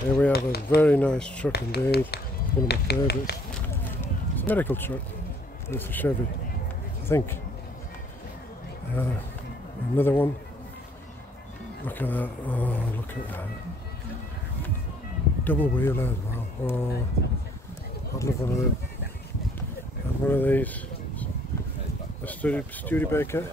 Here we have a very nice truck indeed. One of my favourites. It's a medical truck. It's a Chevy, I think. Uh, another one. Look at that. Oh, look at that. Double wheeler as well. Oh, I'd love one of them. And one of these. A Studebaker.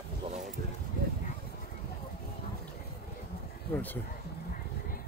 Oh, it's a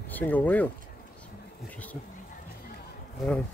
single wheel. Interesting. Um,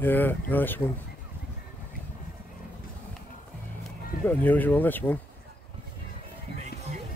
yeah, nice one. A bit unusual this one.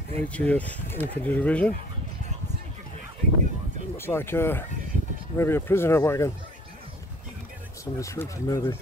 80th Infantry Division. It looks like uh, maybe a prisoner wagon. Some description maybe.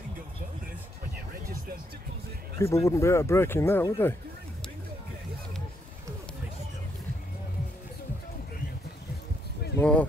People wouldn't be able to break in that, would they? More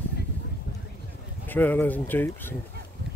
trailers and jeeps and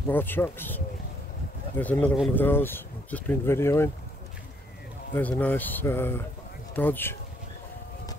more trucks. There's another one of those I've just been videoing. There's a nice uh, Dodge.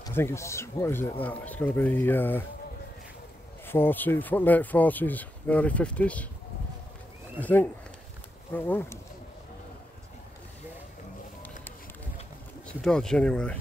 I think it's, what is it that? It's got to be uh, 40, late 40s, early 50s. I think, that one. It's a Dodge anyway.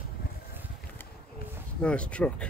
It's a Nice truck.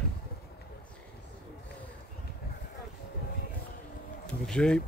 The Jeep.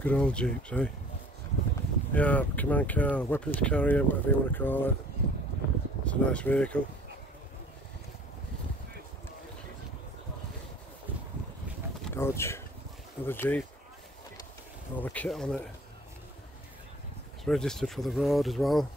Good old Jeeps, eh? Yeah, command car, weapons carrier, whatever you want to call it. It's a nice vehicle. Dodge, another Jeep, all the kit on it. It's registered for the road as well.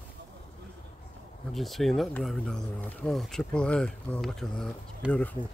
Imagine seeing that driving down the road. Oh, triple A. Oh, look at that. It's beautiful.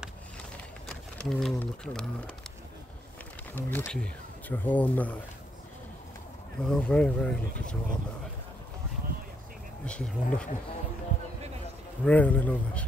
Oh, look at that. Oh, lucky to own that. Oh, very, very lucky to own that. This is wonderful. Really love this.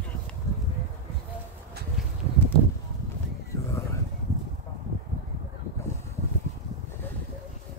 Look at that.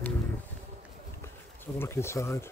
Mm. Have a look inside.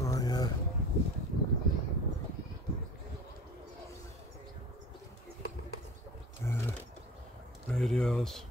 Oh yeah. Yeah. Radios.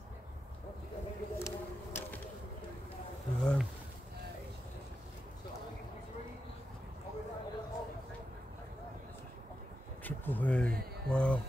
Triple A, wow.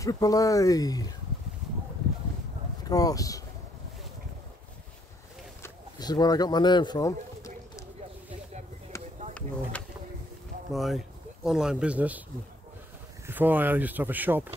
Triple A, of course. This is where I got my name from. Well, my online business. Before I used to have a shop.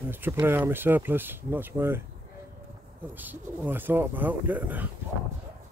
It's Triple A Army Surplus, and that's where that's what I thought about getting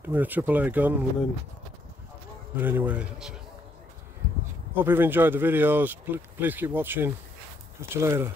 doing a triple A gun and then but anyway hope you've enjoyed the videos. Please keep watching. Catch you later